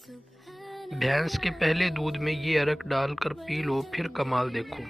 भैंस के पहले दूध में ये अरक डालकर पी लो, फिर कमाल देखो।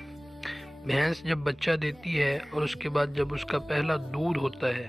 भैंस जब बच्चा देती है और उसके बाद जब उसका पहला दूध होता है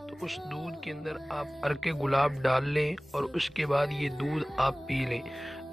तो उस दूध के अंदर आप अरके गुलाब डाल लें और उसके बाद ये दूध आप पी लें।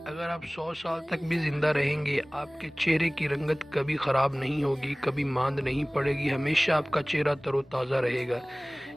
अगर आप सौ साल तक भी ज़िंदा रहेंगे, आपके चेहरे की रंगत कभी ख़राब नहीं होगी, कभी मांद नहीं पड़ेगी, हमेशा आपका चेहरा तरोताज़ा रहेगा।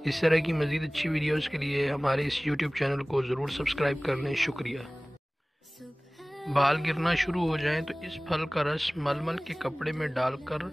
इस तरह की मज़ीद अच्छी वीडियोस के लिए हमारे इस यूट्यूब चैनल को ज़रूर सब्सक्राइब कर लें। शुक्रिया। बाल गिरना शुरू हो जाएँ तो इस फल का रस मलमल के कपड़े में डालकर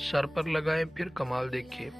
सर पर लगाएँ, फिर कमाल देखिए।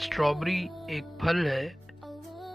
स्ट्रॉबेरी एक फल है,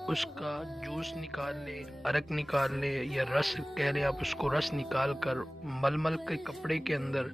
उसका जूस निकाल लें, अरक निकाल लें या रस कह लें, आप उसको रस निकाल कर मलमल के कपड़े के अंदर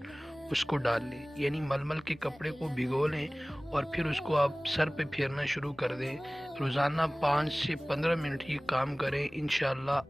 उसको डाल लें। यानी मलमल के कपड़े को भिगो लें और फिर उसको आप सर पे फेरना शुरू कर दें। रोज़ाना पाँच से पंद्रह मिनट ये काम करें। इन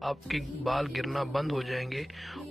आपके बाल गिरना बंद हो जाएँगे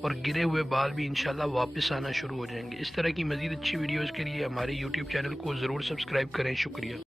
और गिरे हुए बाल भी इन वापस आना शुरू हो जाएँगे। इस तरह की मज़ीद अच्छी वीडियोज़ के लिए हमारे यूट्यूब चैनल को ज़रूर सब्सक्राइब करें। शुक्रिया।